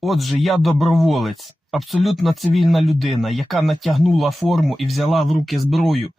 Отже, я доброволець, абсолютно цивільна людина, яка натягнула форму і взяла в руки зброю,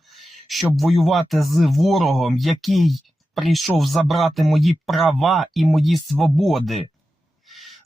щоб воювати з ворогом, який прийшов забрати мої права і мої свободи.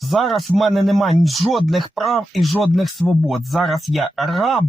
Зараз в мене немає жодних прав і жодних свобод. Зараз я раб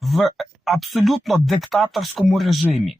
в абсолютно диктаторському режимі.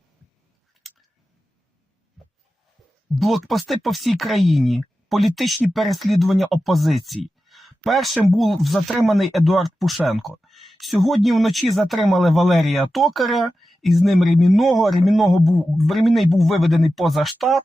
Блокпости по всій країні, політичні переслідування опозиції. Першим був затриманий Едуард Пушенко. Сьогодні вночі затримали Валерія Токаря і з ним Ремінного. Ремінного був Ремінний був виведений поза штат.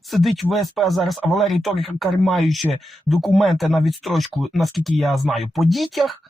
Сидить в ВСП зараз, а Валерій Токар, маючи документи на відстрочку, наскільки я знаю, по дітях,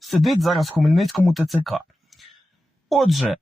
сидить зараз в Хмельницькому ТЦК. Отже,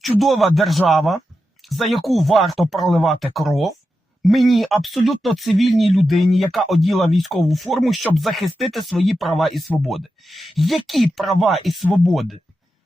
чудова держава, за яку варто проливати кров, мені абсолютно цивільній людині, яка оділа військову форму, щоб захистити свої права і свободи. Які права і свободи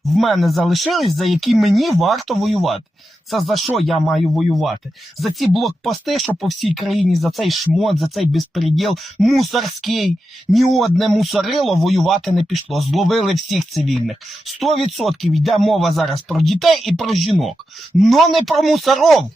в мене залишились, за які мені варто воювати? Це за що я маю воювати? За ці блокпости, що по всій країні, за цей шмот, за цей безпреділ мусорський. Ні одне мусорило воювати не пішло. Зловили всіх цивільних. 100% йде мова зараз про дітей і про жінок. Но не про мусоров.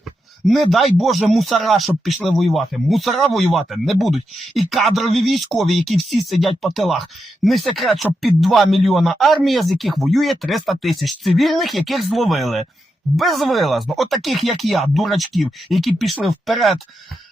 Не дай Боже мусора, щоб пішли воювати. Мусора воювати не будуть. І кадрові військові, які всі сидять по тилах. Не секрет, що під 2 мільйона армія, з яких воює 300 тисяч цивільних, яких зловили. Безвилазно, от таких, як я, дурачків, які пішли вперед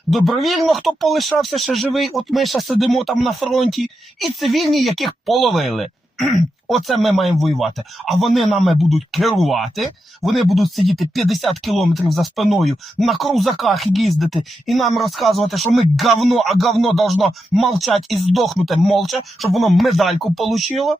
добровільно, хто полишався ще живий, от ми ще сидимо там на фронті, і цивільні, яких половили. Оце ми маємо воювати. А вони нами будуть керувати, вони будуть сидіти 50 кілометрів за спиною, на крузаках їздити і нам розказувати, що ми говно, а говно должно молчать і здохнути молча, щоб воно медальку получило.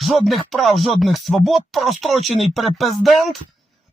Жодних прав, жодних свобод, прострочений президент,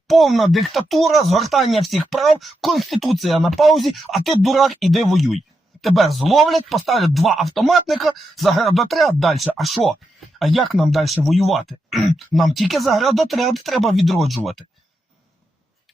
повна диктатура, згортання всіх прав, конституція на паузі, а ти дурак, іди воюй. Тебе зловлять, поставлять два автоматника, заградотряд далі. А що? А як нам далі воювати? Нам тільки заградотряд треба відроджувати.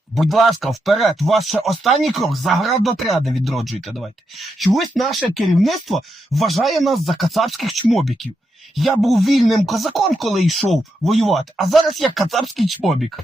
Будь ласка, вперед, у вас ще останній крок заградотряди відроджуйте. Давайте. Чогось наше керівництво вважає нас за кацапських чмобіків. Я був вільним козаком, коли йшов воювати, а зараз я кацапський чмобік.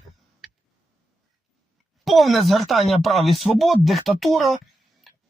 Повне згортання прав і свобод, диктатура,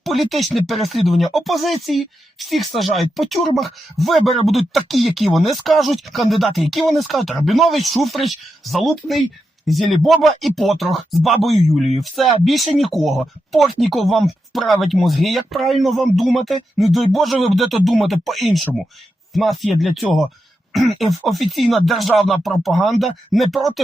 політичне переслідування опозиції, всіх сажають по тюрмах, вибори будуть такі, які вони скажуть, кандидати, які вони скажуть, Рабінович, Шуфрич, Залупний, Зілібоба і Потрох з бабою Юлією. Все, більше нікого. Портніков вам вправить мозги, як правильно вам думати. Не дай Боже, ви будете думати по-іншому. В нас є для цього офіційна державна пропаганда не проти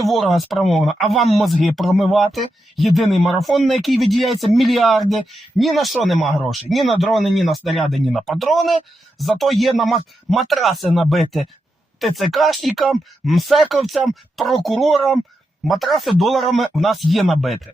ворога спрямована, а вам мозги промивати. Єдиний марафон, на який виділяється мільярди. Ні на що нема грошей. Ні на дрони, ні на снаряди, ні на патрони. Зато є на матраси набити ТЦКшникам, МСЕКовцям, прокурорам. Матраси доларами у нас є набити.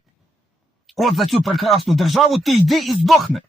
От за цю прекрасну державу ти йди і здохни.